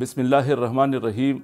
بسم الله الرحمن الرحیم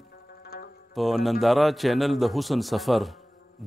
په نندارا چینل د حسن سفر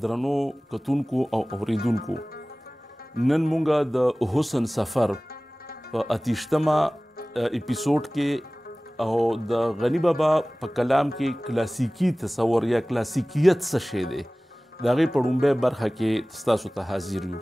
درنو کتونکو او اوریدونکو نن مونږه د حسن سفر په اتیشتمه اپیسوډ کې او د غنی بابا په کلام کې کلاسیکی تصور یا کلاسیکیت څه شی دی دا غي په ډومبه برخه کې تاسو ته حاضر یو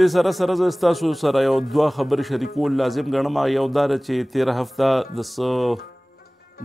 د سره سره ز تاسو سره یو دوه خبرې شریکول لازم ګڼم یو دار چې 13 هفته د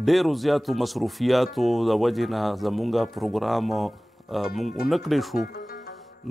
ډیرو زیاتو مصروفیاتو د وجې نه زمونږ پروګرام مونږ اونکړې شو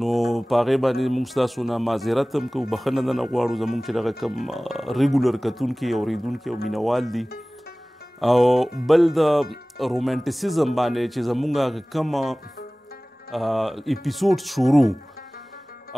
نو پاغه باندې موږ تاسو نه معذرت هم کو بخنه نه غواړو زموږ چې دغه کم ریګولر کتون کې او ریدون کې او مینوال دي او بل د رومانټیسیزم باندې چې زموږ کم اپیزود شروع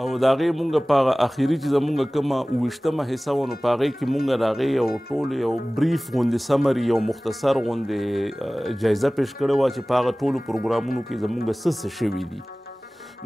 او دا غي مونږ په هغه اخیری چې زمونږ کومه وشتمه حصہ ونه پاره کې مونږ راغی او ټول یو بریف غوندې سمری یو مختصر غوندې جایزه پیش کړو چې په هغه ټولو پروګرامونو کې زمونږ سس شوی دي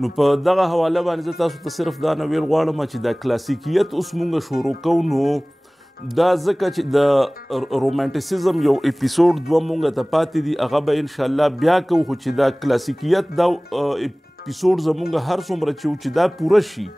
نو په دغه حواله باندې تاسو ته صرف دا نه ویل غواړم چې دا کلاسیکیت اوس مونږ شروع کوو نو دا ځکه چې د رومانټیسیزم یو اپیزود دوه مونږ ته پاتې دي هغه به ان شاء الله بیا کو خو چې دا کلاسیکیت دا اپیزود زمونږ هر څومره چې چې دا پوره شي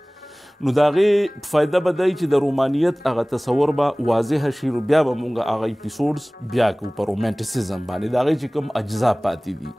نو دا غي فائدہ به دی چې د رومانیت هغه تصور به واضح شي نو بیا به مونږ هغه اپیزودز بیا کو پر رومانټیسیزم باندې دا غي چې کوم اجزا پاتې دي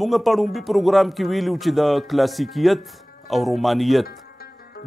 مونږ په ډومبي پروګرام کې ویلو چې د کلاسیکیت او رومانیت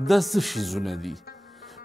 د څه شي زونه دي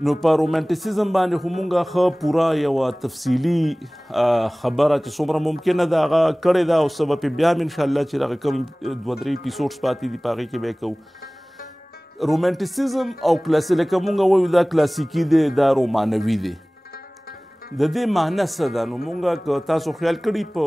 نو په رومانتیسیزم باندې خو مونږه خه پورا یو تفصیلی خبره چې څومره ممکنه ده هغه کړې ده او سبب په بیا ان شاء الله چې هغه کم دوه درې اپیسوډز پاتې دي پاره کې به کو رومانتیسیزم او کلاسیک لکه مونږ وایو دا کلاسیکی دی دا رومانوي دی د دې معنی څه ده نو مونږه تاسو خیال کړی په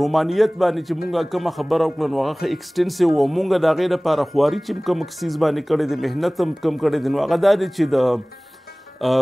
رومانیت باندې چې مونږه کوم خبره وکړه نو هغه ایکسټنسیو و مونږه د غیر لپاره خواري چې کوم کسیز باندې کړې د مهنت هم کم کړې د نو هغه دا دی چې د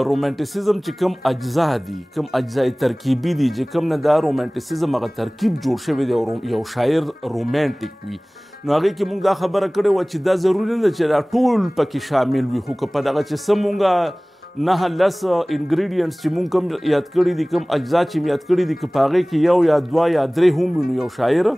رومانټیسیزم چې کوم اجزا دي کوم اجزا ترکیبي دي چې کوم نه دا رومانټیسیزم هغه ترکیب جوړ شوی دی یو شاعر رومانټیک وي نو هغه کې مونږ دا خبره کړې و چې دا ضروري نه چې دا ټول پکې شامل وي خو که په دغه چې سمونګه نه لس انګریډینټس چې مونږ کوم یاد کړی دي کوم اجزا چې یاد کړی دي که پاغه کې یو یا دوا یا درې هم نو یو شاعر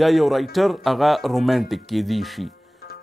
یا یو رائټر هغه رومانټیک کې دی شي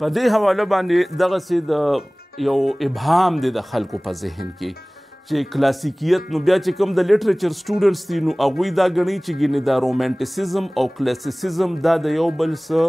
په دې حواله باندې دغه سي د یو ابهام دی د خلکو په ذهن کې چې کلاسیکیت نو بیا چې کوم د لټریچر سټوډنټس دي نو هغه دا غني چې ګینه دا رومانټیسیزم او کلاسیسیزم دا د یو بل سره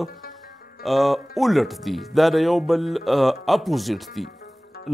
الټ دي دا د یو بل اپوزیټ دي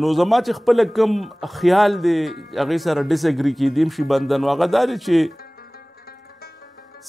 نو زما چې خپل کم خیال دی هغه سره ډیس اګری کیدیم شي بندن واغه دار چې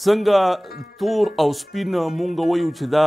څنګه تور او سپین مونږ وایو چې دا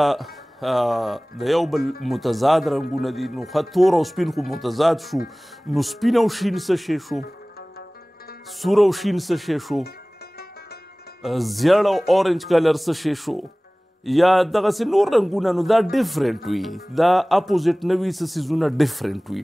د یو بل متضاد رنگونه دي نو خو تور او سپین خو متضاد شو نو سپین او شین څه شي شو سور او شین څه شي شو زیړ او اورنج کلر څه شي شو یا دغه سي نور رنگونه نو دا ډیفرنٹ وي دا اپوزیټ نه وي څه سيزونه ډیفرنٹ وي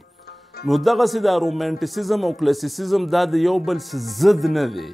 نو دغه سي دا رومانټیسیزم او کلاسیسیزم دا د یو بل سي ضد نه دی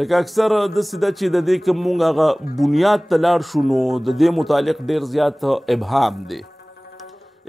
لکه اکثر د سیده چې د دې کوم مونږ هغه بنیاد ته لاړ شو نو د دې متعلق ډیر زیات ابهام دی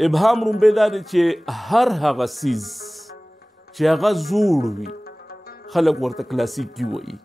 ابهام رومبه دا دی چې هر هغه سیز چې هغه زوړ وي خلک ورته کلاسیکي وایي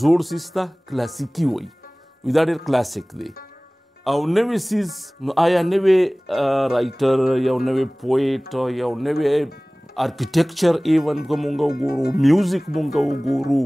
زوړ سیس ته کلاسیکی وایي وی دا ډیر کلاسیک دی او نوی سیز نو آیا نوی رائټر یو نوی پویټ یو نوی آرکیټیکچر ایون کومګه وګورو میوزیک مونږه وګورو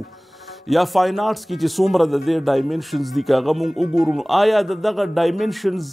یا فاین آرټس کې چې څومره د دې ډایمنشنز دي کاغه مونږ وګورو آیا د دغه ډایمنشنز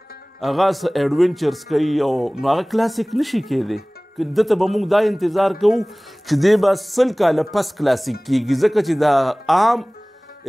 هغه څه اډوینچرز کوي او نو هغه کلاسیک نشي کېدی دته به موږ دا انتظار کوو چې دی به سل کاله پس کلاسیک کیږي ځکه چې دا عام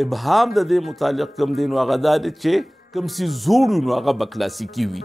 ابهام د دې متعلق کم دی نو هغه دا دی چې کم سي زوړ نو هغه به کلاسیکي وي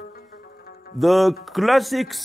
د کلاسیکس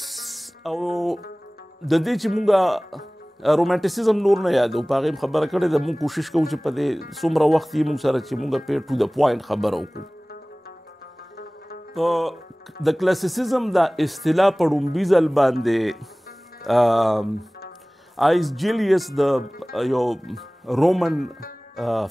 او د دې چې موږ رومانټیسیزم نور نه یادو په هغه خبره کړې ده موږ کوشش کوو چې په دې څومره وخت یې موږ سره چې موږ په ټو د پوینټ خبره وکړو د کلاسیسیزم دا اصطلاح په ړومبي ځل باندې آیس جیلیس د یو رومن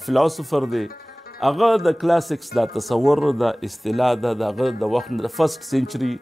فلسفر دی هغه د کلاسیکس دا تصور دا اصطلاح دا دغه د وخت د فرست سنچري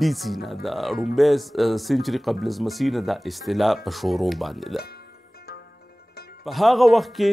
بي سي نه د ړومبي سنچري قبل از مسیح نه دا اصطلاح په شورو باندې ده په هغه وخت کې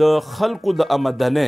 د خلکو د امدنه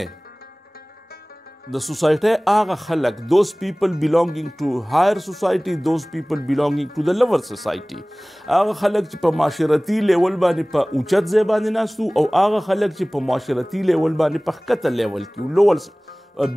د سوسایټي هغه خلک دوز پیپل بیلونګینګ ټو هایر سوسایټي دوز پیپل بیلونګینګ ټو د لوور سوسایټي هغه خلک چې په معاشرتي لیول باندې په اوچت ځای باندې ناستو او هغه خلک چې په معاشرتي لیول باندې په ښکته لیول کې لوور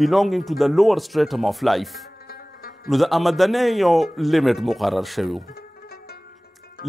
بیلونګینګ ټو د لوور سټریټم اف لایف نو د آمدنې یو لیمټ مقرر شوی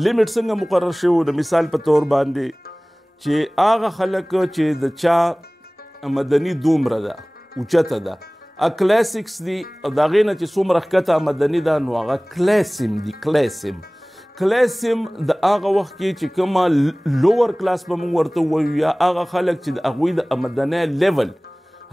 لیمټ څنګه مقرر شوی د مثال په تور باندې چي هغه خلک چي د چا امدني دومره ده اوچته ده ا کلاسیکس دي او د هغې نه چې څومره ښکته امدني ده نو هغه کلاسیم دي کلاسیم کلاسیم د هغه وخت کې چې کومه لوور کلاس به موږ ورته وایو یا هغه خلک چې د هغوی د امدنۍ لیول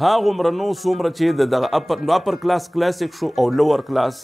هغومره نو څومره چې د دغه اپر نو اپر کلاس کلاسیک شو او لوور کلاس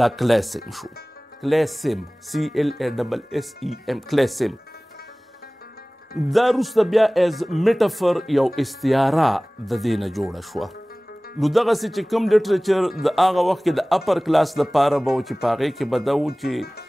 دا کلاسیم شو کلاسیم سی ال ای ډبل اس ای ام کلاسیم دا روسته بیا از میټافر یو استعاره د دې نه جوړه شوه نو دغه څه چې کوم لټریچر د هغه وخت کې د اپر کلاس لپاره به چې پاغه کې به دا و چې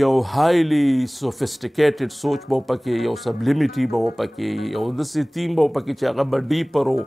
یو هایلی سوفیسټیکیټډ سوچ به پکې یو سبلیمیټي به پکې یو د سي تیم به پکې چې هغه به ډیپر او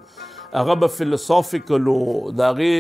هغه به فلسفیکل او دغه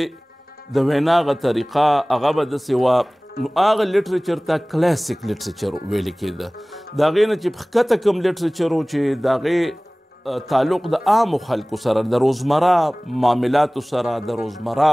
د وینا هغه طریقه هغه به داسې وه نو هغه لټریچر ته کلاسیک لټریچر ویل کېده د هغې نه چې په ښکته کوم لټریچر و چې د هغې تعلق د عامو خلکو سره د روزمره معاملاتو سره د روزمره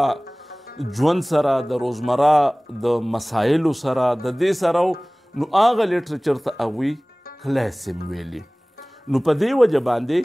ژوند سره د روزمره د مسایلو سره د دې سره نو هغه لټریچر ته هغوی کلاسیم ویلي نو په دې وجه باندې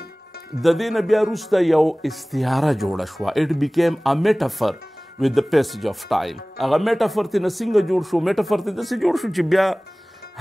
د دې نه بیا وروسته یو استعاره جوړه شوه اټ بیکیم ا میټافر with the passage of time هغه میټافر ته نسنګ جوړ شو میټافر ته داسې جوړ شو چې بیا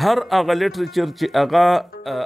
هر هغه لیټریچر چې هغه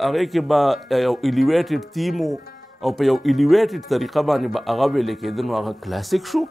هغه کې به یو الیویټډ تیم او په یو الیویټډ طریقه باندې به هغه ویل کېده نو هغه کلاسیک شو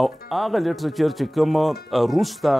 او هغه لیټریچر چې کوم روستا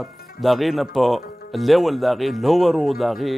دغه نه په لیول دغه لوور او دغه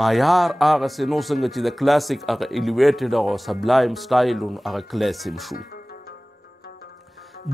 معیار هغه سه نو څنګه چې د کلاسیک هغه الیویټډ او سبلایم سټایل نو هغه کلاسیم شو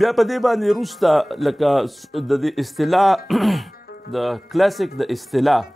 بیا په دې باندې روستا لکه د دې اصطلاح د کلاسیک د اصطلاح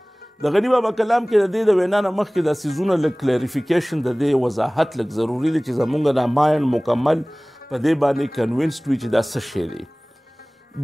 د غنی بابا کلام کې د دې د وینا نه مخکې د سيزونه لک کلیریفیکیشن د دې وضاحت لک ضروری دی چې زمونږ د ماین مکمل په دې باندې کنوینسډ وي چې دا څه شی دی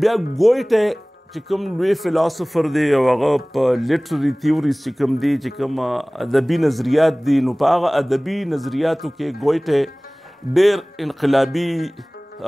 بیا ګویټه چې کوم لوی فلسفر دی او هغه په لیټرری تیوریز چې کوم دی چې کوم ادبي نظریات دي نو په هغه ادبي نظریاتو کې ګویټه ډیر انقلابي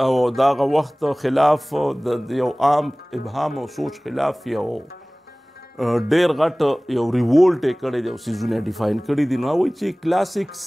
او داغه وخت خلاف د یو عام ابهام او سوچ خلاف یو ډیر غټ یو ریوولټ کړي دی او سيزونه ډیفاین کړي دي نو وایي چې کلاسیکس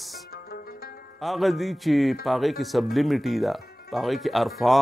هغه دي چې پاغه کې سبلیمیټي ده پاغه کې ارفا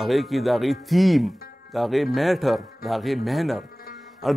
هغې کې د هغې تیم د هغې میټر د هغې مینر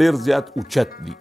ډېر زیات اوچت دي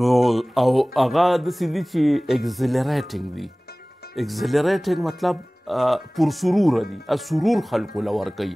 نو او هغه د سیدی چې ایگزیلریټینګ دی ایگزیلریټینګ مطلب پر سرور دی ا سرور خلق لور کوي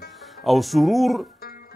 او سرور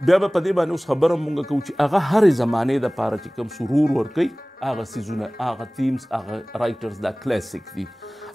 بیا به په دې باندې اوس خبره مونږ کوو چې هغه هر زمانه د پاره چې کوم سرور ور کوي هغه سیزونه هغه تیمز هغه رائټرز دا کلاسیک دي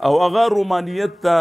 او هغه رومانیت ته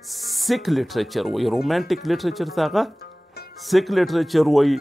سیک لټریچر وای رومانټیک لټریچر ته هغه سیک لټریچر وای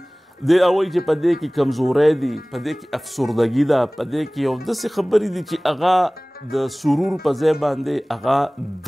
دی اوای چې په دې کې کمزورې دي په دې کې افسردګي ده په دې کې یو داسې خبرې دي چې هغه د سرور په ځای باندې هغه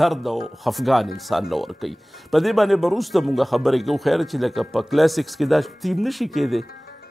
درد او خفګان انسان لور کوي په دې باندې بروسته مونږ خبرې کوو خیر چې لکه په کلاسیکس کې دا تیم نشي کېده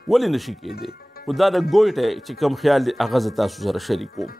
ولې نشي کېده او دا د ګویټه چې کم خیال دی هغه تاسو سره شریکوم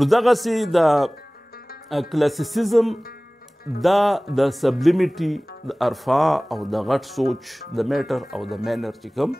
نو دغه سي د کلاسیسیزم دا د سبلیمیټي د ارفا او د غټ سوچ د میټر او د مینر چې کوم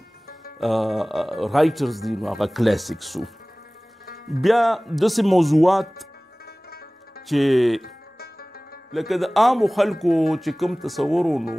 رائټرز دي نو هغه کلاسیکس وو بیا داسې موضوعات چې لکه د عامو خلکو چې کوم تصور و نو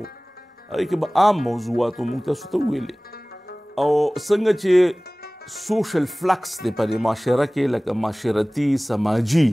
هغه کې به عام موضوعات مو تاسو ته ویلي او څنګه چې سوشل فلکس دی په معاشره کې لکه معاشرتي سماجي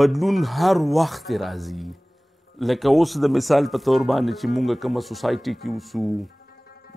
بدلون هر وخت راځي لکه اوس د مثال په تور باندې چې مونږ کومه سوسایټي کې اوسو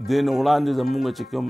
دې نه وړاندې زمونږ چې کوم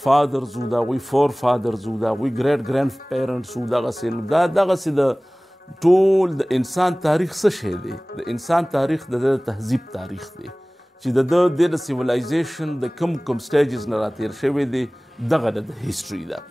فادرز وو د هغوی فور فادرز وو د هغوی ګریډ ګرینډ پیرنټس وو دغسې نو دا دغسې د ټول د انسان تاریخ څه شی دی د انسان تاریخ د د تهذیب تاریخ دی چې د د د د سیولایزیشن د کم کم سټیجز نه راتیر شوی دی دغه د هیستوري ده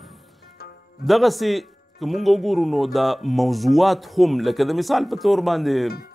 دغسې که مونږ وګورو نو دا موضوعات هم لکه د مثال په تور باندې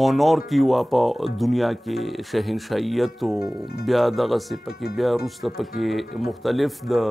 مونور کی وا په دنیا کې شهنشاهیت او بیا دغه سي پکې بیا روسته پکې مختلف د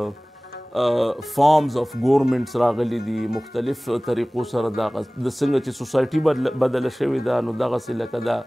فارمز اف ګورنمنټس راغلي دي مختلف طریقو سره دا د څنګه چې سوسایټي بدل شوی دا نو دغه سي لکه دا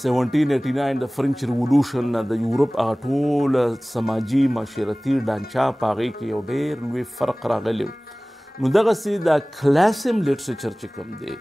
سیونټین ایټی ناین د فرنچ ریولوشن نه د یورپ هغه ټوله سماجي معاشرتي ډانچه په هغې کې یو ډېر لوی فرق راغلی نو دغسې دا کلاسم لټریچر چې کوم دی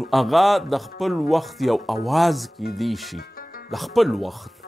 نو هغه د خپل وخت یو اواز کیدی شي د خپل وخت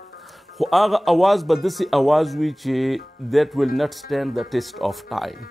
خو هغه اواز به داسې اواز وي چې دیټ ویل نټ سټینډ د ټیسټ آف ټایم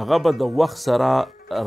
هغه به د وخت سره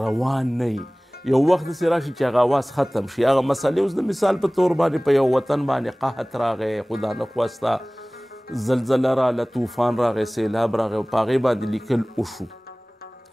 روان نه وي یو وخت داسې راشي چې هغه اواز ختم شي هغه مسئلې اوس د مثال په تور باندې په یو وطن باندې قحط راغی خدا نه خواسته زلزله راله طوفان راغی سیلاب راغی او په هغې باندې لیکل وشو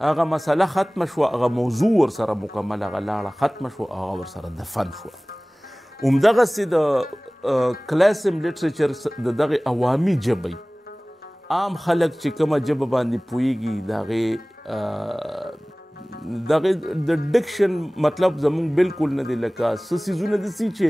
هغه مسله ختمه شوه هغه موضوع ورسره مکمله هغه لاړه ختمه شوه هغه ورسره دفن شوه همدغسې د کلاسم لټریچر د دغه عوامي ژبه عام خلک چې کومه ژبه باندې پوهیږي د هغې دغه د ډکشن مطلب زمونږ بالکل نه دی لکه څه څیزونه داسې چې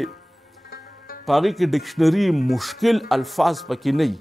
په هغې کې ډکشنري مشکل الفاظ پکې نه وي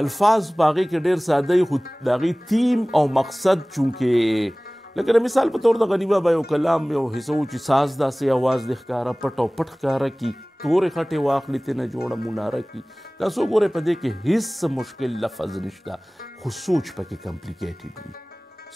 الفاظ په هغې کې ډېر ساده وي خو د هغې تیم او مقصد چونکې لکه د مثال په تور د غني بابا یو کلام یو حصه و چې ساز داسې اواز د ښکاره پټ او پټ ښکاره کي تورې خټې واخلي تېنه جوړه مناره کي تاسو ګورئ په دې کې هیڅ مشکل لفظ نشته خو سوچ پکې کمپلیکیټډ وي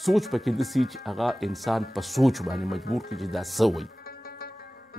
سوچ پکې دسی چې هغه انسان په سوچ باندې مجبور کړي چې دا څه وایي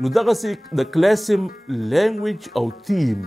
نو دغه سي د کلاسیم لینګویج او تیم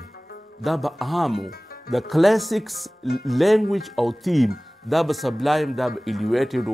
دا به عامو د کلاسیکس لینګویج او تیم دا به سبلایم دا به الیویټډ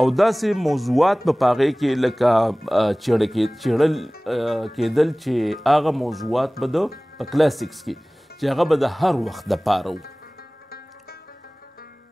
او داسې موضوعات په پاغه کې لکه چېړه کې چېړل کېدل چې هغه موضوعات به د په کلاسیکس کې چې هغه به د هر وخت د پاره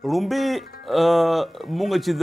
ړومبی مونږ چې د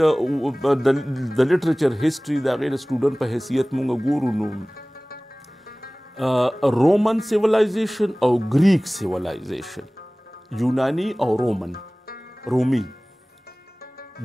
د لټریچر هیستوري د غیر سټوډنټ په حیثیت مونږ ګورو نو رومن سیولایزیشن او گریک سیولایزیشن یونانی او رومن رومي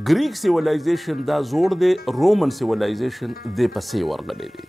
گریک سیولایزیشن دا زوړ دی رومن سیولایزیشن د پسې ورغلی دی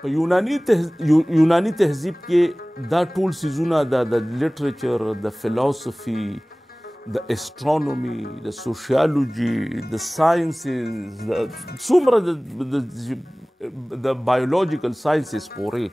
په یونانی تهز... یونانی تهذیب کې دا ټول سیزونه د د لټریچر د فلسفي د استرونومي د سوشیالوجي د ساينسز د څومره د د بایولوژیکل ساينسز پورې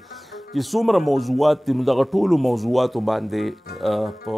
چې څومره موضوعات دي دغه ټولو موضوعاتو باندې په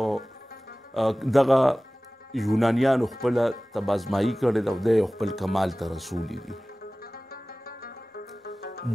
دغه یونانیانو خپل تبازمایي کړې ده او د خپل کمال ته رسولي دي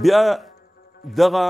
بیا دغه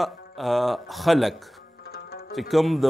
خلک چې کوم د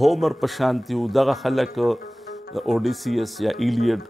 هومر په شانتي او دغه خلک اودیسیس یا ایلیډ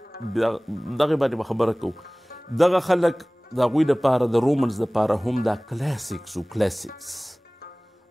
دغه باندې خبره کو دغه خلک د غوی د پاره د رومنز د پاره هم دا کلاسیکس او کلاسیکس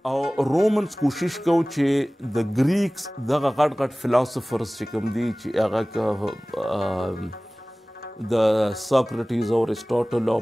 او رومنز کوشش کاو چې د ګریکس دغه غټ غټ فلسفرز چې کوم دي چې هغه د سوکرټیز او ارسطوټل او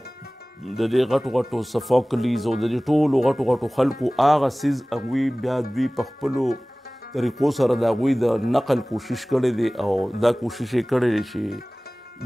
د دې غټو غټو سفوکلیز او د دې ټولو غټو غټو خلکو هغه سیز هغوی بیا دوی په خپلو طریقو سره د هغوی د نقل کوشش کړی دی او دا کوشش یې کړی دی چې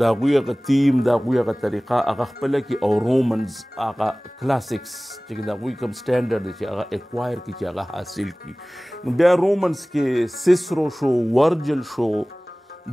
د هغوی هغه تیم د هغوی هغه طریقه هغه خپله کړي او رومنز هغه کلاسیکس چې د هغوی کوم سټانډرډ دی چې هغه اکوایر کړي چې هغه حاصل کړي نو بیا رومنز کې سیسرو شو ورجل شو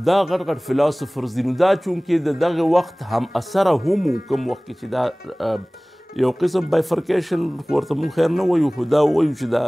دا غټ غټ فلسفرز دي نو دا چونکې د دغه وخت هم اثر هم کوم وخت کې چې دا یو قسم بایفرکیشن خو ورته مونږ خیر نه وایو خو دا وایو چې دا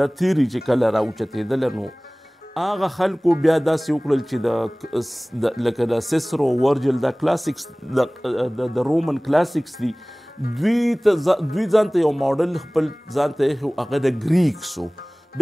دا تیری چې کله راوچتېدله نو هغه خلکو بیا داسې وکړل چې د لکه د سیسرو ورجل دا کلاسیکس د د رومن کلاسیکس دي دوی ته دوی ځان ته یو ماډل خپل ځان ته یې هغه د ګریکس وو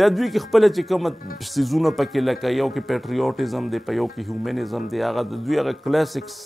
بیا دوی کې خپل چې کوم سيزونه پکې لکه یو کې پیټریوټیزم دی په یو کې هیومنزم دی هغه د دوی هغه کلاسیکس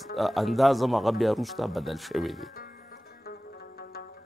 انداز هغه بیا روسته بدل شوی دی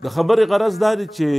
د خبرې غرض دا دی چې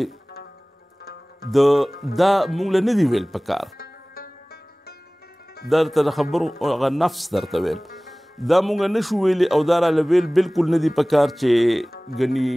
د دا مونږ له ندی ویل پکار درته د خبرو هغه نفس درته ویم دا مونږ نه شو ویل او دا را لویل بالکل ندی پکار چې غنی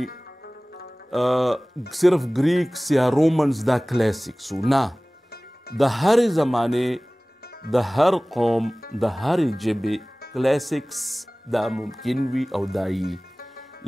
صرف گریکس یا رومنز دا کلاسیکس نه د هر زمانه د هر قوم د هر جبه کلاسیکس دا ممکن وي او دا یي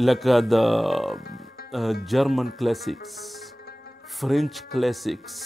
لکه د جرمن کلاسیکس فرنچ کلاسیکس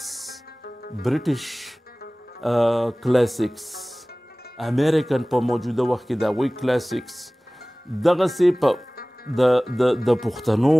برټش کلاسیکس امریکن په موجوده وخت کې دا وی کلاسیکس دغه سي په د د د پښتنو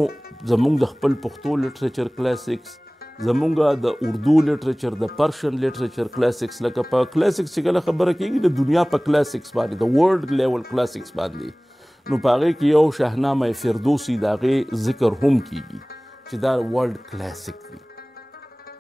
زمونږ د خپل پښتو لټریچر کلاسیکس زمونږ د اردو لټریچر د پرشن لټریچر کلاسیکس لکه په کلاسیکس چې کله خبره کیږي د دنیا په کلاسیکس باندې د ورلد لیول کلاسیکس باندې نو په هغه کې یو شاهنامه فردوسی د هغې ذکر هم کیږي چې دا ورلد کلاسیک دی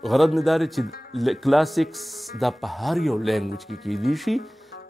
غرض مې دا دی چې کلاسیکس دا په هر یو لینګویج کې کیدی شي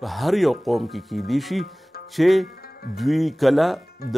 په هر یو قوم کې کیدی شي چې دوی کله د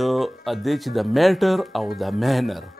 دې چې د میټر او د مینر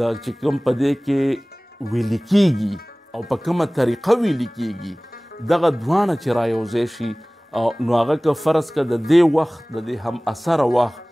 دا چې کوم په دې کې ویل کېږي او په کومه طریقه ویل کېږي دغه دواړه چې را یوځای شي نو هغه که فرض که د دې وخت د دې هم اثره وخت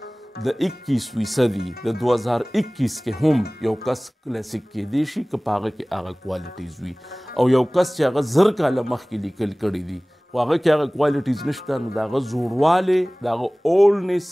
د 21 فیصدي د 2021 کې هم یو کس کلاسیک کې دی شي که پاغه کې هغه کوالټیز وي او یو کس چې هغه زر کاله مخکې لیکل کړي دي خو هغه کې هغه کوالټیز نشته نو دا غو زوړواله دا غو اولنس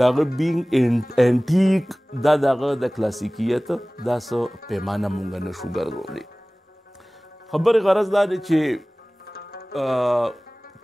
دا غو بینګ انټیک دا دا غو د کلاسیکیت دا سو پیمانه مونږ نه شو ګرځولې خبر غرض دا دی چې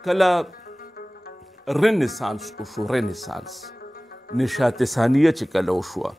کله رنسانس او شو رنسانس نشاط ثانیه چې کله وشوه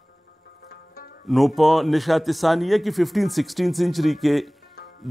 نو په نشات ثانیه کې 15 16 سنچري کې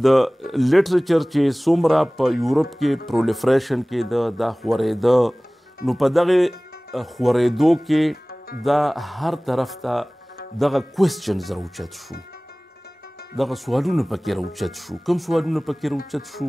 د لټریچر چې سومرا په یورپ کې پرولیفریشن کې د دا خورېده نو په دغه خورېدو کې دا هر طرف ته دغه کوېسچنز راوچت شو دغه سوالونه پکې راوچت شو کوم سوالونه پکې راوچت شو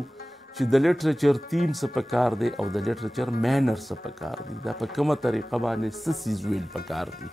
چې د لټریچر تیم څه په کار دی او د لټریچر مینر څه په کار دی دا په کومه طریقه باندې څه څیز ویل په کار دي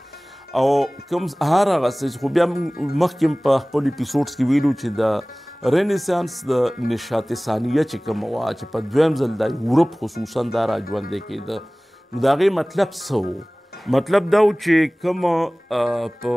او کوم هر هغه څه خو بیا مخکې په خپل اپیسوډس کې ویلو چې د رینیسانس د نشاط ثانیه چې کوم وا چې په دویم ځل د یورپ خصوصا دا را ژوندې کېده نو د هغې مطلب څه و مطلب دا و چې کوم په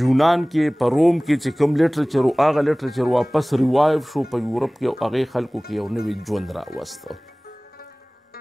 یونان کې په روم کې چې کوم لټریچر او هغه لټریچر واپس ریوایو شو په یورپ کې او هغه خلکو کې یو نوی ژوند راوسته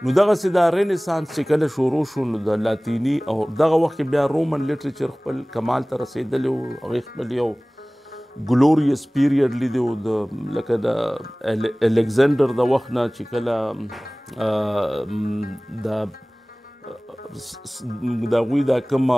نو دغه سي دا رینسانس چې کله شروع شو نو د لاتینی او دغه وخت بیا رومن لټریچر خپل کمال ته رسیدلی او هغه خپل یو ګلوریس پیریډ لیدی او د لکه د الکساندر د وخت نه چې کله د د غوی دا کوم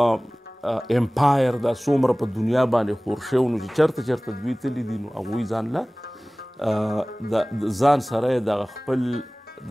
امپایر دا څومره په دنیا باندې خور شو نو چې چرته چرته دوی تللی دي نو هغه ځان له د ځان سره د خپل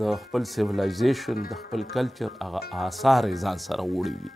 د خپل سیویلایزیشن د خپل کلچر هغه آثار ځان سره وړي دي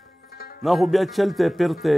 نه خو بیا چلته پرته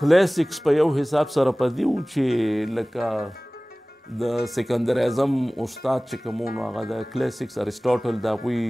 کلاسیکس په یو حساب سره پدیو چې لکه د سکندر اعظم استاد چې کومونو هغه د کلاسیکس ارسټاټل دا کوي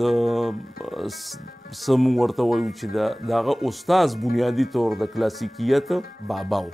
د سم ورته وایو چې دا دغه استاد بنیادی تور د کلاسیکیت بابا و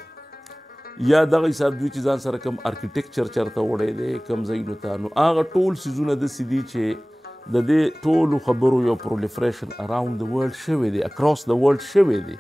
یا دغه حساب دوی چې ځان سره کوم ارکیټیکچر چرته وړی دی کوم ځایونو ته نو هغه ټول سیزونه د سیدی چې د دې ټولو خبرو یو پرولیفریشن اراوند د ورلد شوی دی اکراس د ورلد شوی دی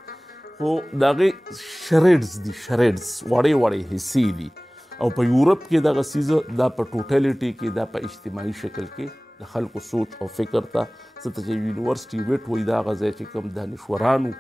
خو دغه شریډز دي شریډز وړې وړې حصې دي او په یورپ کې دغه سیز دا په ټوټلیټي کې دا په اجتماعي شکل کې د خلکو سوچ او فکر ته څه ته چې یونیورسيټي ویټ وای دا غځای چې کوم دانشورانو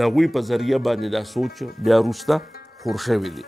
دا غوي په ذریعہ باندې دا سوچ بیا روسته خور شوی دی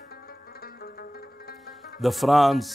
د فرانس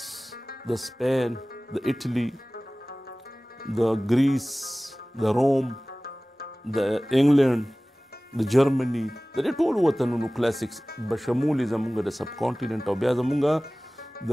د سپین د ایټلی د گریس د روم د انګلند د جرمني د دې ټولو وطنونو کلاسیکس بشمول زمونږ د سب کانټیننټ او بیا زمونږ د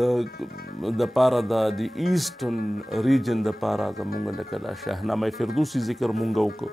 د پاره د د ایسترن ریجن د پاره زمونږ لکه د شاهنامه فردوسی ذکر مونږ وکړو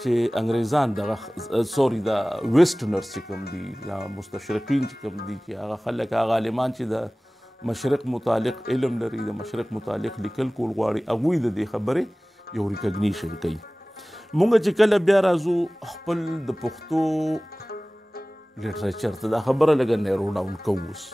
چې انګريزان دغه سوري دا ویسټرنرز چې کوم دي یا مستشرقین چې کوم دي چې هغه خلک هغه عالمان چې د مشرق متعلق علم لري د مشرق متعلق لیکل کول غواړي هغه د دې خبرې یو ریکګنیشن کوي مونږ چې کله بیا راځو خپل د پښتو لټریچر ته دا خبره لګه نیرو ډاون کووس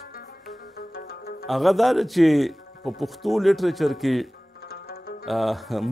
هغه دا چې په پښتو لټریچر کې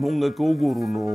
مونږ که وګورو نو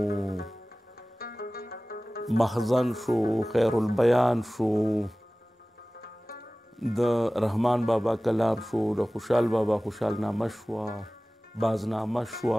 مخزن شو خیر البیان شو د رحمان بابا کلام شو د خوشحال بابا خوشحال نامه شو بازنامه شو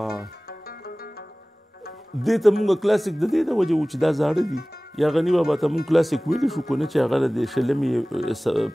دې ته مونږ کلاسیک د دې د وجه و چې دا زاړه دي یا غنی بابا ته مونږ کلاسیک ویلی شو کنه چې هغه د شلمې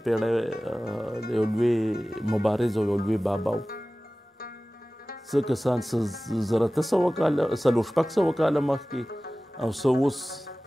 پیړۍ یو لوی مبارز او یو لوی بابا و څه کسان څه زر اته سوه کاله څلور شپږ سوه کاله مخکې او څه اوس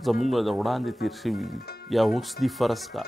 زمونږ د وړاندې تیر شوي دي یا اوس دي فرض کا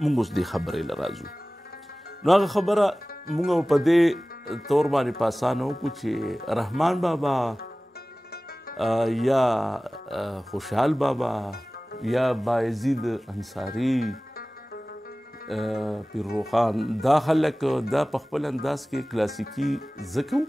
مونږ اوس دې خبرې له راځو نو هغه خبره مونږ په دې تور باندې په اسانه وکړو چې رحمان بابا یا خوشحال بابا یا بایزید انصاری پیر روخان دا خلک دا په خپل انداز کې کلاسیکی زکو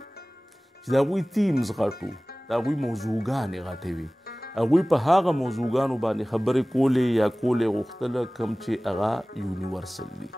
چې دا وی تیمز غټو دا وی موضوعګانې غټې وي هغوی په هغه موضوعګانو باندې خبرې کولې یا کولې غوښتله کم چې هغه یونیورسل دي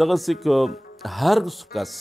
دغه سک هر کس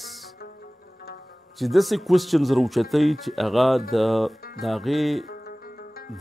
چی داسی کوسچنز راوچتی چی هغه د هغی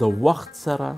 د وخت سره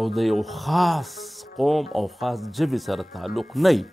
او د یو خاص قوم او خاص جبی سره تعلق نه وی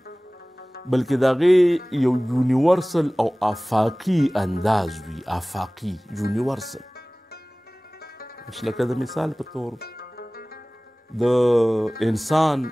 بلکه د هغی یو یونیورسل او آفاقی انداز وی آفاقی یونیورسل اوس لکه د مثال په تور د انسان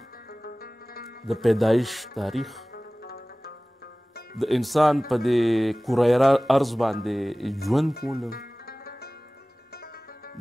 د پیدایش تاریخ د انسان په دې کره ارض باندې ژوند کول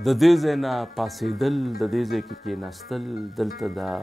د دې ځای نه پاسېدل د دې ځای کې کېناستل دلته دا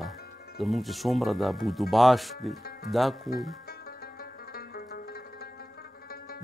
زموږ چې څومره دا بودوباش دی دا کول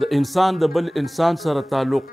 د انسان د بل انسان سره تعلق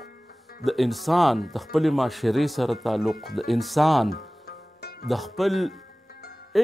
د انسان د خپل معاشرې سره تعلق د انسان د خپل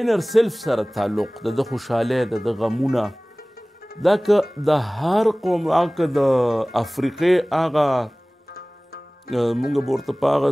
انر سیلف سره تعلق د ده خوشحالۍ د ده غمونه دا که د هر قوم هغه که د افریقې هغه مونږ به ورته په هغه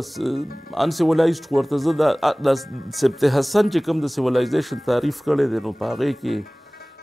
ان سیولایزډ خو ورته زه د سبت حسن چې کوم د سیولایزیشن تعریف کړی دی نو په هغې کې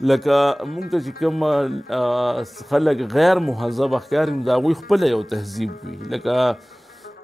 لکه موږ ته چې کوم خلک غیر مهذب ښکاري نو د هغوی خپله یو تهذیب وي لکه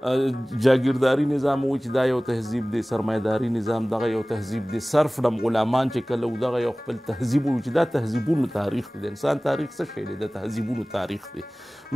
جاګیرداری نظام و چې دا یو تهذیب دی سرمایداری نظام دغه یو تهذیب دی صرف ډم غلامان چې کله و دغه یو خپل تهذیب و چې دا تهذیبونو تاریخ دی انسان تاریخ څه شی دی د تهذیبونو تاریخ دی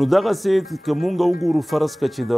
نو دغه سي که مونږ وګورو فرض که چې د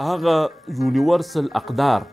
هغه یونیورسل اقدار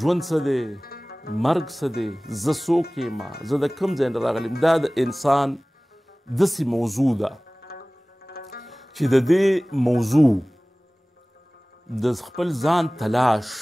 ژوند څه دی؟ مرګ څه دی؟ زه څوک یم؟ زه د کوم ځای نه راغلی یم؟ دا د انسان داسې موضوع ده چې د دې موضوع د خپل ځان تلاش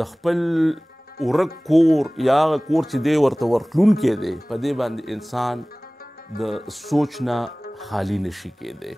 د خپل ورک کور یا هغه کور چې دی ورته ورتلونکی دی په دې باندې انسان د سوچ نه خالي نشي کېدی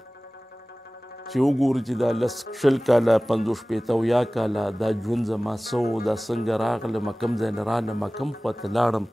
چې وګورو چې دا لس شل کاله پنځوس شپېته اویا کاله دا ژوند زما څه و دا څنګه راغلم کوم ځای نه رانم کوم خوا ته لاړم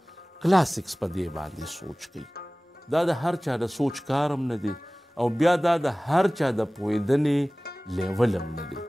کلاسیکس په دې باندې سوچ کوي دا د هر چا د سوچ کارم نه دی او بیا دا د هر چا د پوهېدنې لیول هم نه دی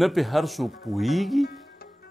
نه پې هر څوک پوهیږي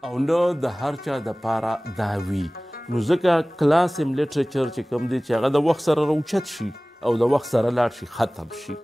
او نه د هر چا د پاره دا وي نو ځکه کلاس هم لټریچر چې کوم دی چې هغه د وخت سره راوچت شي او د وخت سره لاړ شي ختم شي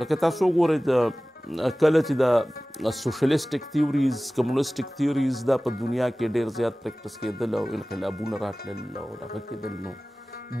لکه تاسو وګورئ د کله چې د سوشلیستیک تیوریز کمونیستیک تیوریز دا په دنیا کې ډیر زیات پریکټس کېدل او انقلابونه راتلل او دغه کېدل نو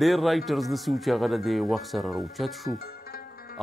ډیر رائټرز د سیو چې هغه د وخت سره راوچت شو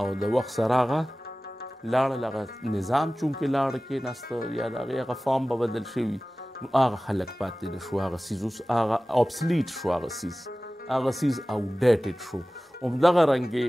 او د وخت سره هغه لاړل هغه نظام چونکې لاړ کېناسته یا د هغې هغه فارم به بدل شوي نو هغه خلک پاتې نه شو هغه څیز اوس هغه ابسلیټ شو هغه څیز هغه څیز اوډیټډ شو همدغه رنګې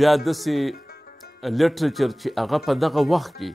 بیا داسې لټریچر چې هغه په دغه وخت کې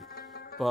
په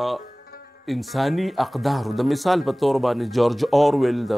انساني اقدارو د مثال په تور باندې جورج اورویل د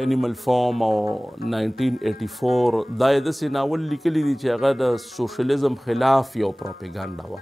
انیمل فارم او 1984 دا یې داسې ناول لیکلی دی چې هغه د سوشلیزم خلاف یو پروپیګانډا وه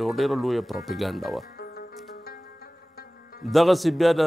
یو ډېره لویه پروپیګانډا وه دغسې بیا د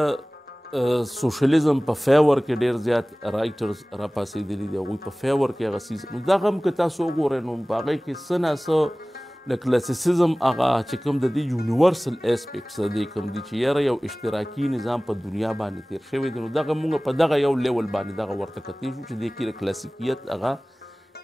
سوشلیزم په فیور کې ډیر زیات رائټرز را پاسېدلي دي هغوی په فیور کې هغه څیز نو دغه هم که تاسو وګورئ نو په هغه کې څه نه څه د کلاسیسیزم هغه چې کوم د دې یونیورسل اسپیکټس دی کوم دي چې یاره یو اشتراکي نظام په دنیا باندې تیر شوی دی نو دغه موږ په دغه یو لیول باندې دغه ورته کتلی شو چې د کې د کلاسیکیت هغه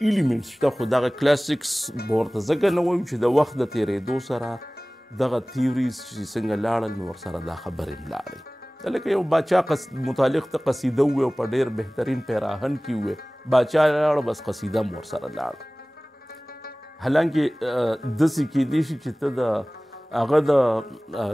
ایلیمنټس شته خو دغه کلاسیکس به ورته ځکه نه وایم چې د وخت د تېرېدو سره دغه تیوریز چې څنګه لاړل نو ورسره دا خبرې هم لاړې لکه یو باچا قص... متعلق ته قصیده ووې او په ډېر بهترین پیراهن کې ووې باچا لاړ بس قصیده هم ورسره لاړه حالانکه داسې کېدی شي چې ته د هغه د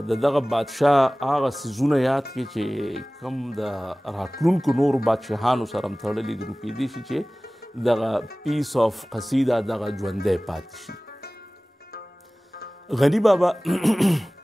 د دغه بادشاه هغه سیزونه یاد کې چې کم د راتلونکو نورو بادشاهانو سره هم تړلي دي نو کېدی شي چې دغه پیس اف قصیده دغه ژوندې پات شي غنی بابا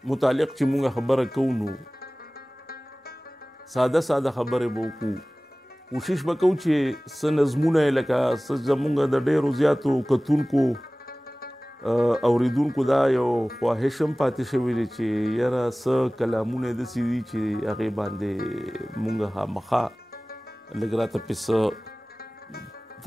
متعلق چې موږ خبره کوو نو ساده ساده خبره وو کو کوشش وکاو چې سن نظمونه لکه زمونږ د ډیرو زیاتو کتونکو اوریدونکو دا یو خواهش هم پاتې شوی دی چې یاره څه کلامونه داسې دي چې هغې باندې مونږ خامخا لږ راته پس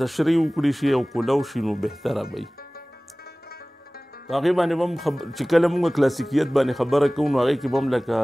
تشریح وکړي شي او کولو شي نو بهتره وي هغه باندې هم خب... چې کله موږ کلاسیکیت باندې خبره کوو نو هغه کې هم لکه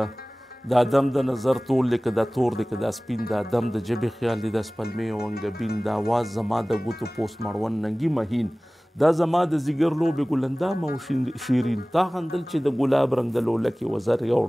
د ادم د نظر تول لکه د تور د کدا سپین د ادم د جبه خیال د سپلمې او انګبین د आवाज زما د ګوتو پوس مړون ننګي مهین دا زما د ځیګر لوبې ګل اندامه او شیرین تا غندل چې د ګلاب رنګ د لولکې وزر یوړ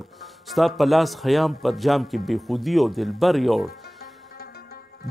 ستا په لاس خیام پر جام کې بېخودي او دلبر یوړ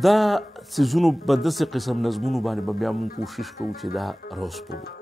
دا څیزونو په داسې قسم نظمونو باندې به بیا مونږ کوشش کوو چې دا راوسپړو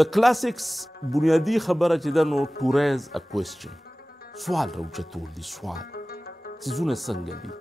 د کلاسیکس بنیادي خبره چې ده نو ټو ریز ا کوېسچن سوال راوچتول دي سوال سیزونه څنګه دي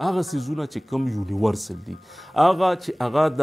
هغه سیزونه چې کم یونیورسل دي هغه چې هغه د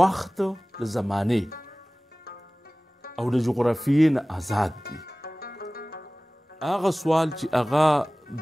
وخت د زمانه او د جغرافیې نه آزاد دي هغه سوال چې هغه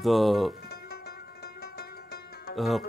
د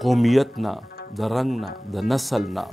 قومیت نه د رنګ نه د نسل نه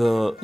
د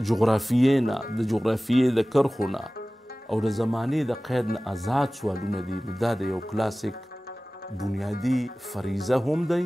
جغرافیې نه، د جغرافیې د کرښو نه او د زمانې د قید نه ازاد سوالونه دي، نو دا د یو کلاسیک بنیادي فریضه هم دی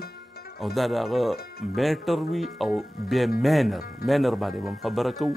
او دا د هغه میټر وي او بیا مینر مینر باندې به هم خبره کوو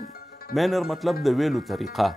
مینر مطلب د ویلو طریقه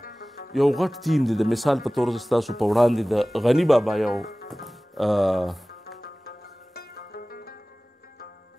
یو غټ تیم دی د مثال په تور ستاسو په وړاندې د غنی بابا یو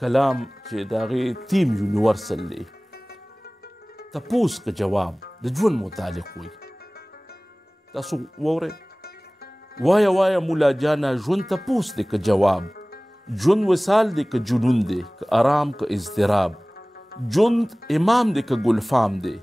کلام چې د هغې تیم یونیورسل دی تپوس که جواب د ژوند متعلق وي تاسو وورئ وایا وایا مولا جانا ژوند تپوس دی که جواب ژوند وسال دی که جنون دی که آرام که اضطراب ژوند امام دی که ګلفام دی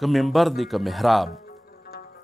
که منبر دی که محراب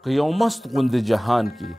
که یو مست غوندې جهان کې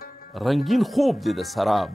رنګین خوب دې د سراب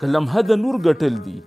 که لمحه د نور ګټل دي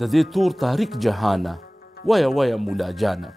د دې تور تاریک جهانه وایه وایه مولا جانه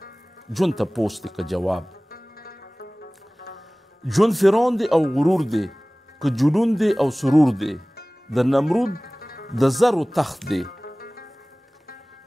ژوند ته پوس دی که جواب ژوند فرعون دی او غرور دی که جنون دی او سرور دی د نمرود د زرو تخت دی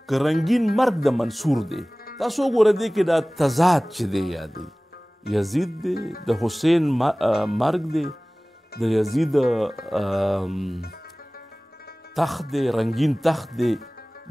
که رنگین مرګ د منصور دی تاسو ګوره دی کې دا تضاد چې دی یادی یزید دی د حسین مرګ دی د یزید تخت دی رنگین تخت دی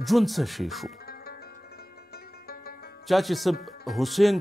ژوند څه شي شو چا چې سب حسین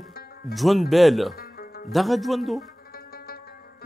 ژوند بیل دغه ژوندو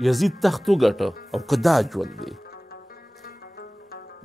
یزید تخت وګټه او که دا ژوند دی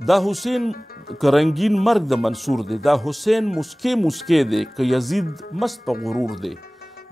دا حسین که رنګین مرګ د منصور دی دا حسین مسکې مسکې دی که یزید مست په غرور دی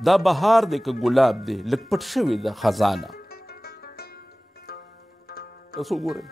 دا بهار دی که ګلاب دی لږ پټ شوی د خزانه تاسو ګورئ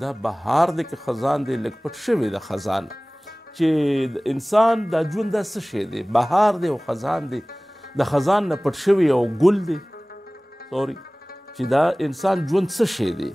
دا بهار دی که خزان دی لږ پټ شوی د خزان چې انسان دا ژوند دا څه شی دی بهار دی او خزان دی د خزان نه پټ شوی او ګل دی سوري چې دا انسان ژوند څه شی دی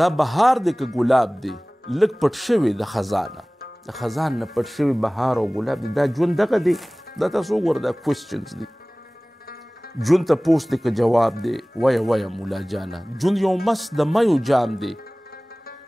دا بهار دی که ګلاب دی لږ پټ شوی د خزان د خزان نه پټ شوی بهار او ګلاب دی دا ژوند دغه دی دا تاسو ګور دا کوېسچنز دي ژوند ته پوس دی که جواب دی وایه وایه مولا جانه ژوند یو مست د میو جام دی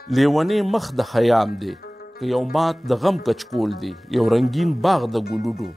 لیونې مخ د خیام دی که یو مات د غم کچکول دی یو رنگین باغ د ګلونو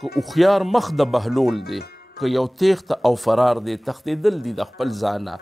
که اوخیار مخ د بهلول دی که یو تیخت او فرار دی تختیدل دی د خپل ځانه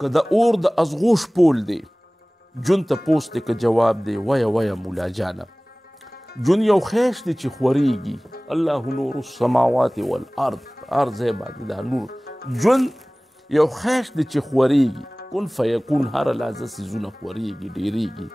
که د اور د ازغو شپول دی جون ته پوس دی که جواب دی وایه وایه مولا جانه جون یو خیش دی چې خوریږي الله نور السماوات والارض هر ځای باندې دا نور جون یو خیش دی چې خوریږي کن فیکون هر لازه سیزونه خوریږي ډیریږي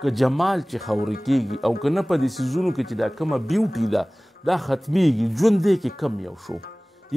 که جمال چې خوري کیږي او که نه په دې سیزونو کې چې دا کومه بیوټي ده دا ختمیږي جون دی کې کم یو شو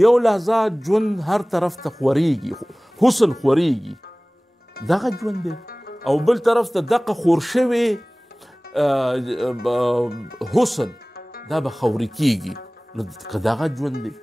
یو لحظه جون هر طرف ته خوریږي حسن خوریږي دغه ژوند دی او بل طرف ته دغه خور شوی حسن دا به خوري کیږي نو دغه ژوند دی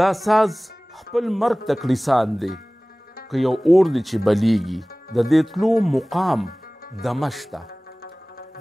دا ساز خپل مرګ ته کړیسان دی که یو اور دی چې بلیږي د دې تلو مقام دمشته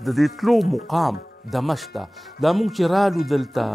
د دې تلو مقام دمشته دا مونږ چې رالو دلته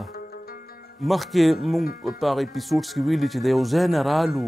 مخکې مونږ په هغه اپیسوډز کې ویلي چې د یو ځای نه رالو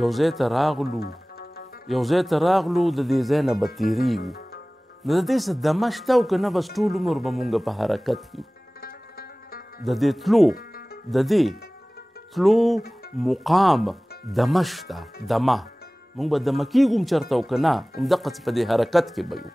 یو ځای ته راغلو یو ځای ته راغلو د دې ځای نه به تېرېږو نو د دې څه دمه شته او که نه بس ټول عمر به مونږ په حرکت یو د دې تلو د دې تلو مقام دمه شته دمه مونږ به دمه کېږو هم چېرته او که نه همدقسې په دې حرکت کې به یو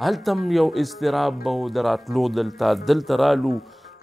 هلته هم یو اضطراب به و د راتلو دلته، دلته رالو،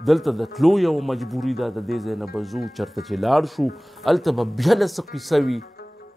دلته د تلو یوه مجبوري ده، د دې ځای نه به ځو، چېرته چې لاړ شو، هلته به بیا له څه قصه وي،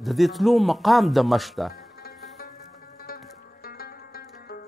د دې تلو مقام دمه شته،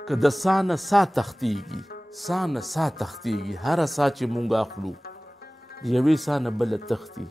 که د ساه نه ساه تښتېږي، ساه نه ساه تښتېږي، هره ساه چې موږ اخلو، د یوې ساه نه بله تښتي،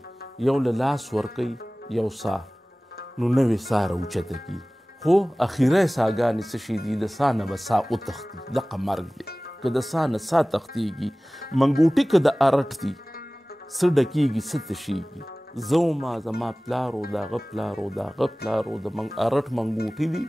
یو له لاس ورکوي، یو ساه. نو نوې ساه راوچته کړي خو اخیری ساګانې څه شی دي د ساه نه به ساه وتښتي دقه مرګ دی که د ساه نه ساه تښتیږي منګوټي که د ارټ دي څه ډکیږي څه تشیږي زه وما زما پلار او د هغه پلار او د هغه پلار او د منګ ارټ منګوټي دي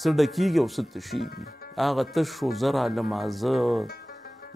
څه ډکیږي او څه تشیږي هغه تش شو زه رالمه زه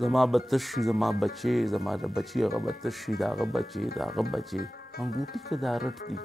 زما به تش شي زما بچی زما د بچي هغه به تش شي د هغه بچی د هغه بچی منګوټي که دا رټ دي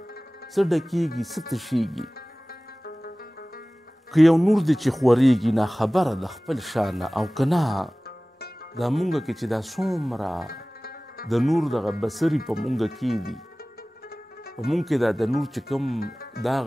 څه ډکېږي څه تشېږي که یو نور دی چې خورېږي نا خبره د خپل شانه او که نه دا مونږ کې چې دا څومره د نور دغه بسری په مونږ کې دي په مونږ کې دا د نور چې کوم دا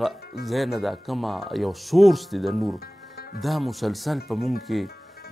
زینه دا کما یو سورس دی د نور دا مسلسل په مونږ کې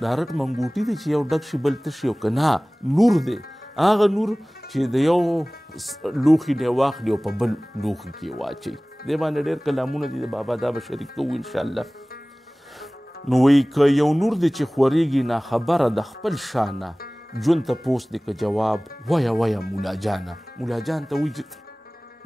دا رټ منګوټي دی چې یو ډک شي بل تش شي او که نه نور دی هغه نور چې د یو لوښي نه واخلي او په بل لوښي کې واچي دې باندې ډېر کلامونه دي د بابا دا به شریک کوو انشاءالله نو وایي که یو نور دی چې خورېږي ناخبره د خپل شانه ژوند ته پوس دی که جواب وایه وایه مولا جانه مولا جان ته وایي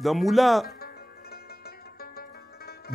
د مولا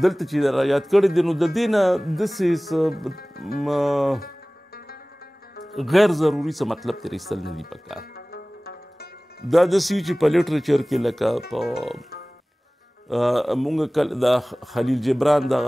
دلته چې را یاد کړی دی نو د دې نه داسې څه غیر ضروري څه مطلب ترې ایستل نه دي پکار دا داسې چې په لټریچر کې لکه په مونږ کل د خلیل جبران د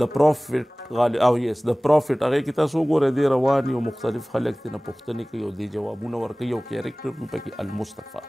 د پروفټ غالي او یس د پروفټ هغه کې تاسو ګورئ دی روان یو مختلف خلک ته نه پوښتنې کوي او دی جوابونه ورکوي یو کیریکټر په کې المصطفی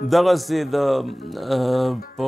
دغسې د په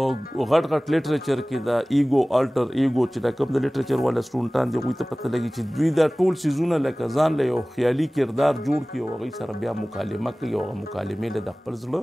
غټ غټ لټریچر کې دا ایګو الټر ایګو چې دا کوم د لټریچر والا سټونټان دی غوي ته پته لګي چې دوی دا ټول سيزونه لکه ځان له یو خیالي کردار جوړ کی او غي سره بیا مکالمه کوي او مکالمه له د خپل زړه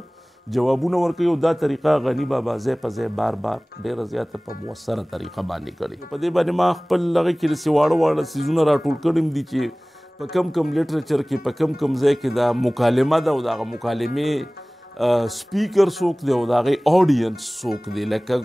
جوابونه ورکوي او دا طریقه غنی بابا زه په زه بار بار ډیره زیاته په موثره طریقه باندې کړي په دې باندې ما خپل لغه کې سیواړه واړه سيزونه راټول کړم دي چې په کم کم لټریچر کې په کم کم ځای کې دا مکالمه ده او دا مکالمه سپیکر څوک دی او دا غي اډینس څوک دی لکه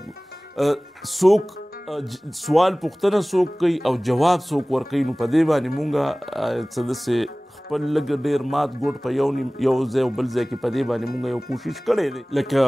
څوک سوال پوښتنه څوک کوي او جواب څوک ورکوي نو په دې باندې مونږه څه دسه خپل لګ ډیر مات ګډ په یو نیم یو ځای بل ځای کې په دې باندې مونږ یو کوشش کړی دی لکه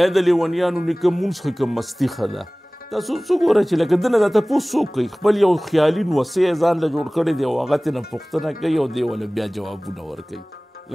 اې د لیونیانو نکه مونږ خکم مستی خدا تاسو څه ګوره چې لکه دنه دا تاسو څوک کوي خپل یو خیالي نوسې ځان له جوړ کړي دی او هغه تنه پوښتنه کوي او دی ول بیا جوابونه ورکوي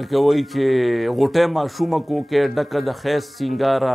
لکه وایي چې غوټه ماشومه کوکه ډکه د خیس سنگاره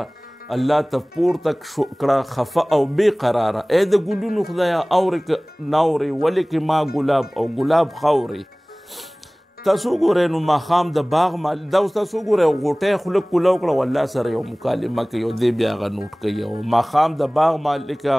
الله ته پورته کړه خفه او بې قراره اې د ګلونو خدایا اورې که ناورې ولې کې ما ګلاب او ګلاب خاورې تاسو وګورئ نو ماښام د باغ مال دا اوس تاسو وګورئ غوټه خلک کوله وکړه والله سره یو مکالمه کوي او دی بیا هغه نوټ کوي او ماښام د باغ مالکه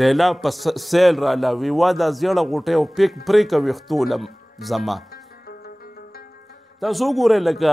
لیلا په سیل را لاوي وا دا زیړه غوټه او پیک پرې کوي ختولم زما تاسو وګورئ لکه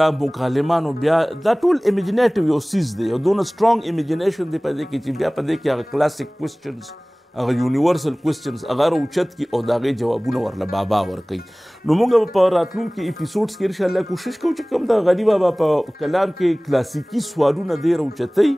دا مکالمانو بیا دا ټول امیجنیټیو یو سیز دی یو دونه سترونګ امیجنیشن دی په دې کې چې بیا په دې کې هغه کلاسیک کوېسچنز هغه یونیورسل کویسچنز هغه راوچت کی او د هغې جوابونه ورله بابا ورکوي نو موږ به په راتلونکي اپیسوډز کې انشاءالله کوشش کوو چې کوم د غني بابا په کلام کې کلاسیکي سوالونه دی راوچتئ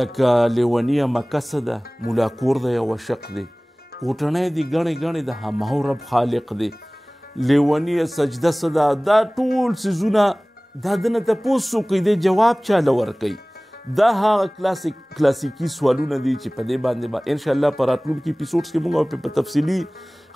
لکه لیونیه مکه څه ده ملا کور دی یوه شق دی کوټنۍ دی ګڼې ګڼې د هماو رب خالق دی لیونیه سجده څه ده دا ټول څیزونه دا دنه تپوس څوکې دی جواب چا له ورکوي دا هغه کلاسیک کلاسیکی سوالونه دي چې په دې باندې به ان شاء الله پر راتلونکي اپیزودز کې موږ په تفصیلی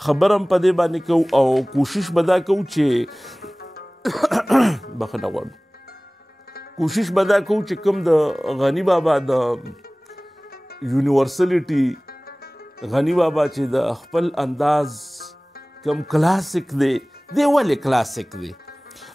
خبرم په دې باندې کو او کوشش به دا کو چې بخنه غواړم کوشش به دا کو چې کوم د غنی بابا د یونیورسلټي غنی بابا چې د خپل انداز کوم کلاسیک دی دی ولې کلاسیک دی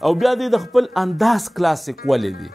او بیا دی د خپل انداز کلاسیک ولې دی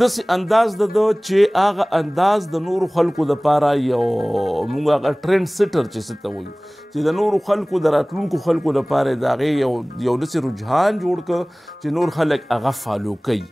داسې انداز د ده چې هغه انداز د نورو خلکو دپاره یو موږ هغه ټرینډ سټر چې څه ته وایو چې د نورو خلکو د راتلونکو خلکو دپاره یې د هغې یو یو داسې رجحان جوړ کړ چې نور خلک هغه فالو کوي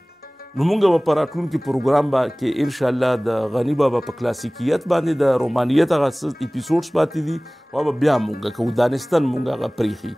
نو مونږ به په راتلونکي پروګرام به کې ان شاء الله د غنی بابا په کلاسیکیت باندې د رومانیت هغه اپیزودز پاتې دي او به بیا مونږ کو دانستان مونږ هغه پریخي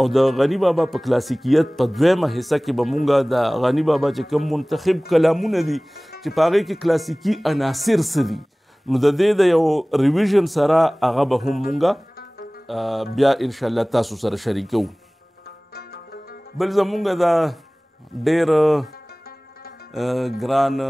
او د غنی بابا په کلاسیکیت په دویمه حصہ کې به مونږ د غنی بابا چې کوم منتخب کلامونه دي چې پاره کې کلاسیکی عناصر سدي نو د دې د یو ریویژن سره هغه به هم مونږ بیا ان شاء الله تاسو سره شریکو بل زمونږ د ډیر ګران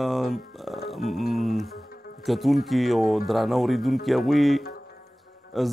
کتونکي او درانه اوریدونکي هغوی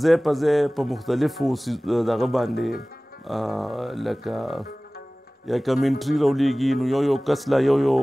ځای په ځای په مختلفو دغه باندې لکه یا کمنټري راولېږي نو یو یو کس لا یو یو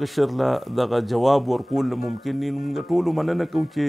کشر لا دغه جواب ورکول ممکن نه موږ ټولو مننه کوو چې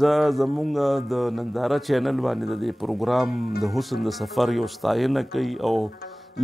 زه زمونږ د ننداره چینل باندې د دې پروګرام د حسن د سفر یو ستاینه کوي او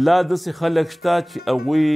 لا داسې خلک شته چې هغوی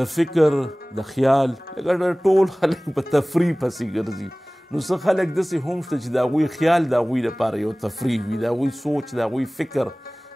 د فکر د خیال لکه ټول خلک په تفریح پسې ګرځي نو څه خلک داسې هم شته چې د هغوی خیال د هغوی لپاره یو تفریح وي د هغوی سوچ د هغوی فکر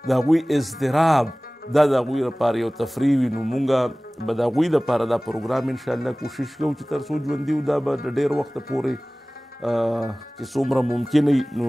د هغوی اضطراب دا د هغوی لپاره یو تفریح وي نو مونږ به د هغوی لپاره دا پروګرام انشاءالله کوشش کوو چې تر څو ژوندي دا به د ډېر وخته پورې چې څومره ممکن نو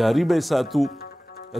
جاری به ساتو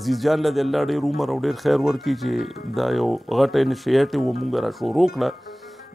عزیز جان له الله ډیر عمر او ډیر خیر ورکړي چې دا یو غټه انشیټیو مونږ را شروع کړه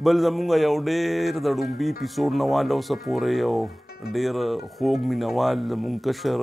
بل زمونږ یو ډیر د ډومبي اپیزود نه والو سپورې یو ډیر خوږ مینوال مونږ کشر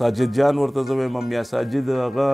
ساجد جان ورته زویم میا ساجد هغه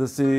د سي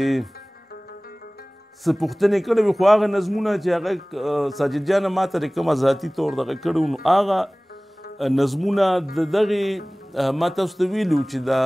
څه پوښتنې کړې وي خو هغه نظمونه چې هغه ساجد جان ما ته کوم ذاتی تور دغه کړو نو هغه نظمونه د دغه ما تاسو ته ویلو چې دا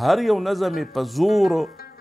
هر یو نظم په زور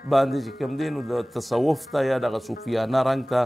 باندې چې کوم دی نو د تصوف ته یا دغه صوفیانه رنګ ته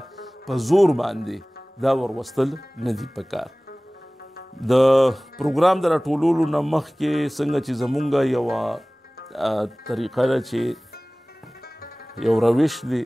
په زور باندې دا وروستل نه دی پکار د پروګرام د راټولولو نه مخکې څنګه چې زمونږ یو طریقه ده چې یو روش دی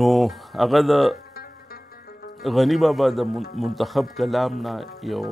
نو هغه د غنی بابا د منتخب کلام نه یو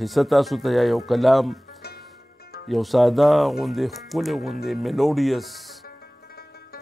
حصہ تاسو ته یو کلام یو ساده غوندې خپل غوندې میلوډیس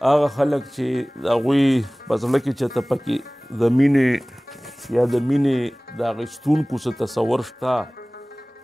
هغه خلک چې دا غوي بسړه کې چته پکې د مینې یا د مینې د غستون کو څه تصور شته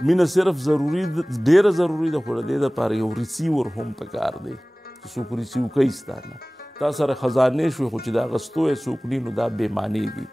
مینه صرف ضروري ډیره ضروري ده خو د دې لپاره یو ریسیور هم پکار دی چې څوک ریسیو کوي ستا نه تا سره خزانې شوې خو چې د هغه ستوی څوک نی نو دا بې معنی دي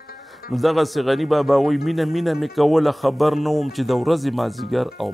نو دغسې غني بابا وایي مینه مینه مې کوله خبر نه وم چې د ورځې مازیګر او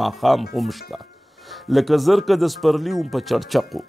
ماښام هم شته لکه زرکه د سپرلي وم په چړچقو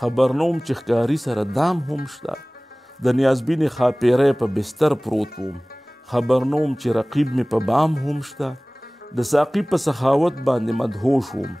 خبر نه وم چې ښکاري سره دام هم شته د نیازبینې ښاپیری په بستر پروت وم خبر نه وم چې رقیب مې په بام هم شته د ساقي په سخاوت باندې مدهوش وم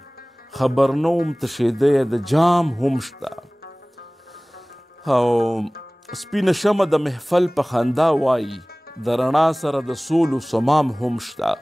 خبر نه وم تشېدی د جام هم شته او سپینه شمه د محفل په خندا وایي د رڼا سره د سولو سمام هم شته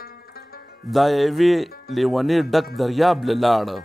دا یوې لیونې ډک دریاب له لاړه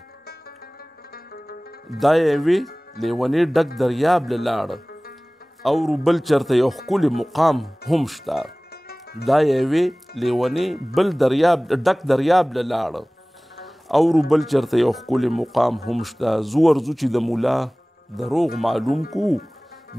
دا یوې لیونې ډک دریاب له لاړ او بل چرته یو ښکلی مقام هم شته دا یوې لیونې بل دریاب ډک دریاب له لاړ او بل چرته یو ښکلی مقام هم شته زو ورځو چې د مولا دروغ معلوم کو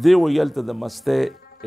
دی ویل ته د مسته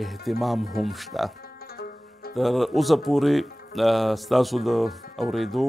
اهتمام هم شته تر اوسه پورې ستاسو د اوریدو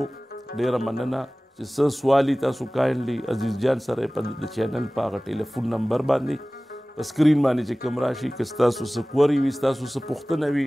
ډیره مننه چې څه سوال دي تاسو کاینډلي عزیز جان سره په د چینل په هغه ټلیفون نمبر باندې په سکرین باندې چې کوم راشي که ستاسو څه کوري وي ستاسو څه پوښتنه وي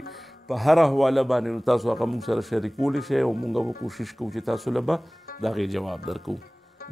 په هر حواله باندې نو تاسو هغه موږ سره شریکولی شئ او موږ به کوشش کوو چې تاسو له به د هغې جواب درکو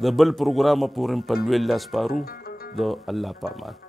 د بل پروګرامه پورې په لوی لاس پارو د الله په امان